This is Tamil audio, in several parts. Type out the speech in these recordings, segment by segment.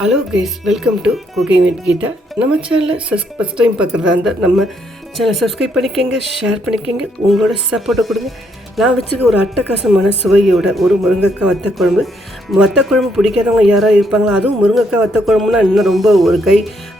Hello guys welcome to cooking with Geetha நம்ம சேனலில் சஸ் ஃபஸ்ட் டைம் பார்க்குறதா இருந்தால் நம்ம சேனலை சப்ஸ்கிரைப் பண்ணிக்கோங்க ஷேர் பண்ணிக்கோங்க உங்களோட சப்போர்ட்டை கொடுங்க. நான் வச்சுக்க ஒரு அட்டகாசமான சுவையோட ஒரு முருங்கைக்காய் வத்த குழம்பு வத்த குழம்பு பிடிக்காதவங்க யாராவது இருப்பாங்களோ? அதுவும் முருங்கைக்காய் வத்த குழம்புனா இன்னும் ரொம்ப ஒரு கை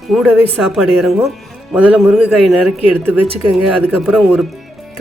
கூடவே சாப்பாடு இறங்கும். முதல்ல முருங்கைக்காயை நறுக்கி எடுத்து வச்சுக்கோங்க. அதுக்கப்புறம் ஒரு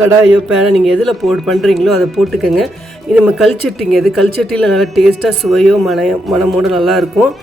கடாயோ பேனை நீங்கள் எதில் போட்டு பண்ணுறீங்களோ அதை போட்டுக்கோங்க. இது நம்ம கல்ச்சட்டிங்க இது கல்ச்சட்டியில் நல்லா டேஸ்ட்டாக சுவையோ மன மனமோட நல்லாயிருக்கும்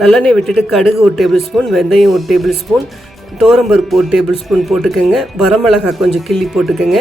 நல்லெண்ணெய் விட்டுட்டு கடுகு ஒரு டேபிள் ஸ்பூன் வெந்தயம் ஒரு டேபிள் ஸ்பூன் தோரம்பருப்பு ஒரு டேபிள் ஸ்பூன் போட்டுக்கோங்க. வரமிளகாய் கொஞ்சம் கிள்ளி போட்டுக்கோங்க.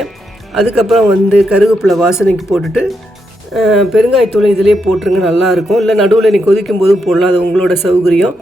அதுக்கப்புறம் வந்து கருவேப்பிலை வாசனைக்கு போட்டுட்டு பெருங்காயத்தூள் இதிலே போட்டுருங்க நல்லாயிருக்கும். இல்லை நடுவில் நீ கொதிக்கும் போதும் போடலாம் அது உங்களோட சௌகரியம்.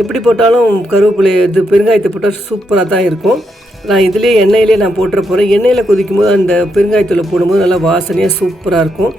எப்படி போட்டாலும் கருவேப்பிலை இது பெருங்காயத்தை போட்டால் சூப்பராக தான் இருக்கும். நான் இதிலே எண்ணெயிலே நான் போட்டுற போகிறேன் எண்ணெயில் கொதிக்கும் போது அந்த பெருங்காயத்தூளை போடும்போது நல்லா வாசனையாக சூப்பராக இருக்கும்.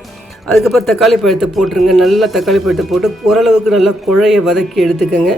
அதுக்கப்புறம் தக்காளி பழத்தை போட்டுருங்க. நல்லா தக்காளி பழத்தை போட்டு ஓரளவுக்கு நல்லா குழைய வதக்கி எடுத்துக்கோங்க.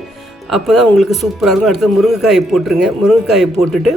அப்போ தான் உங்களுக்கு சூப்பராக இருக்கும். அடுத்து முருங்கைக்காயை போட்டுருங்க. முருங்கைக்காயை போட்டுட்டு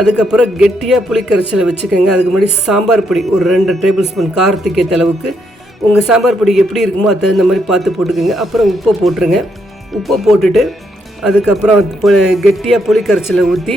அதுக்கப்புறம் கெட்டியாக புளி கரைச்சலை வச்சுக்கோங்க. அதுக்கு முன்னாடி சாம்பார் பொடி ஒரு ரெண்டு டேபிள் ஸ்பூன் காரத்துக்கு ஏற்ற அளவுக்கு. உங்கள் சாம்பார் பொடி எப்படி இருக்குமோ அது தகுந்த மாதிரி பார்த்து போட்டுக்கோங்க. அப்புறம் உப்பை போட்டுருங்க. உப்பை போட்டுட்டு அதுக்கப்புறம் கெட்டியாக புளிக்கரைச்சலை ஊற்றி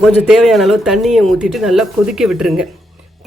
கொஞ்சம் தேவையான அளவு தண்ணியை ஊற்றிட்டு நல்லா கொதிக்க விட்டுருங்க.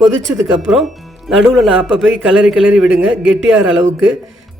கொதிச்சதுக்கப்புறம் நடுவில் நான் அப்போ போய் கிளறி கிளறி விடுங்க கெட்டியாகிற அளவுக்கு.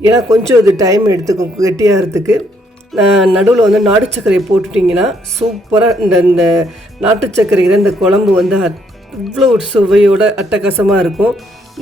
ஏன்னா கொஞ்சம் இது டைம் எடுத்துக்கும் கெட்டியாகிறதுக்கு. நடுவில் வந்து நாட்டு சர்க்கரையை போட்டுட்டிங்கன்னா சூப்பராக இந்த இந்த நாட்டு சர்க்கரையில் இந்த குழம்பு வந்து இவ்வளோ ஒரு சுவையோட அட்டகாசமாக இருக்கும்.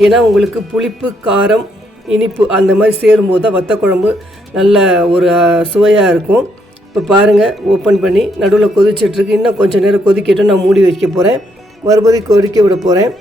ஏன்னா உங்களுக்கு புளிப்பு காரம் இனிப்பு அந்த மாதிரி சேரும்போது தான் வத்த குழம்பு நல்ல ஒரு சுவையாக இருக்கும். இப்போ பாருங்கள் ஓப்பன் பண்ணி நடுவில் கொதிச்சிட்ருக்கு இன்னும் கொஞ்சம் நேரம் கொதிக்கட்டும் நான் மூடி வைக்க போகிறேன் மறுபடியும் கொதிக்க விட போகிறேன்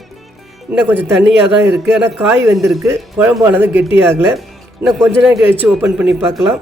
இன்னும் கொஞ்சம் தண்ணியாக தான் இருக்குது ஆனால் காய் வந்திருக்கு. குழம்பானது கெட்டியாகலை. இன்னும் கொஞ்ச நேரம் கழித்து ஓப்பன் பண்ணி பார்க்கலாம்.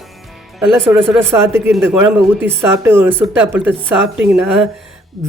நல்லா சுட சுட சாத்துக்கு இந்த குழம்பை ஊற்றி சாப்பிட்டு ஒரு சுட்ட அப்பளத்தை சாப்பிட்டிங்கன்னா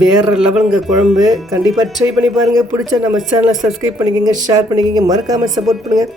வேறு லெவலுங்க குழம்பு. கண்டிப்பாக ட்ரை பண்ணி பாருங்கள் பிடிச்ச நம்ம சேனலை சப்ஸ்கிரைப் பண்ணிக்கோங்க ஷேர் பண்ணிக்கோங்க. மறக்காமல் சப்போர்ட் பண்ணுங்கள்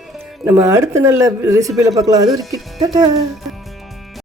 நம்ம அடுத்த நல்ல ரெசிபியில் பார்க்கலாம். அது ஒரு கிட்டத்தட்ட